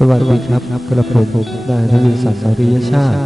สวัสดีครับกระผมนายทวีศักดิ์อริยชาติ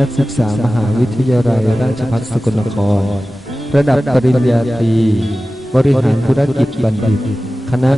นักศึกษามหาวิทยาลัยราชภัฏสกลนคร ระดับปริญญาตรี บริหารธุรกิจบัณฑิต คณะ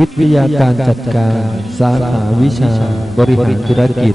วิทยาการจัดการ สาขาวิชา บริหารธุรกิจ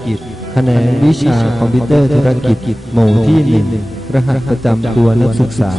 แขนงวิชาคอมพิวเตอร์ธุรกิจ หมู่ที่หนึ่งรหัสประจำตัวนักศึกษา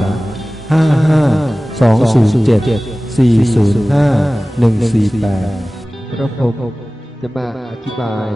55 207 405 148ระบบ จะมาอธิบาย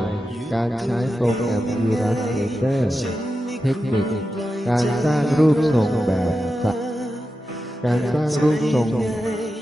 การใช้โปรแกรม Illustrator เทคนิค การสร้างรูปทรงแบบสัตว์การสร้างรูปทรง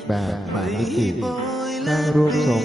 แบบสามมิติ สร้างรูปทรง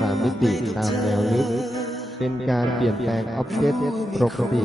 สามมิติตามแนวลึก เป็นการเปลี่ยนแปลงอ็อบเจกต์ปกติ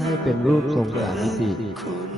ให้เป็นรูปทรงสามมิติ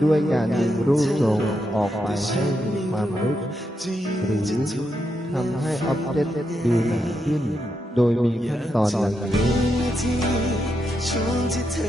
ด้วยการดึงรูปทรงออกไปให้มีความลึกหรือทำให้ออบเจกต์ดูหนาขึ้น โดยมีขั้นตอนดังนี้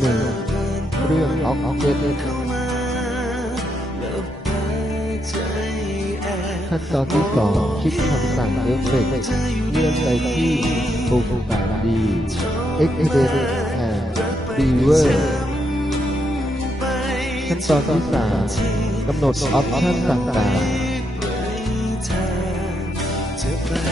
หนึ่งเรื่องอ็อบเจกต์ขั้นตอนที่สองคลิกคำสั่งเอฟเฟกต์เลื่อนไปที่ปุ่มแปดดี Extend and Beaver ขั้นตอนที่สามกำหนดออปชั่นต่างๆ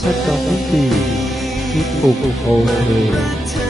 ขั้นตอนที่สี่คลิกปุ่มโอเค